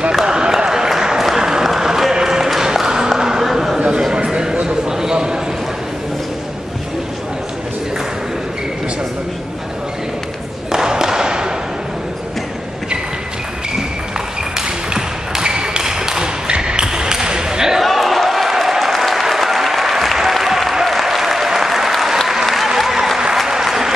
Gracias.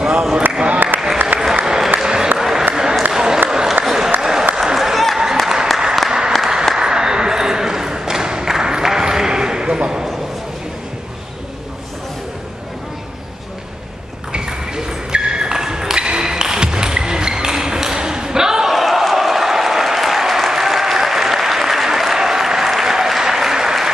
Bravo.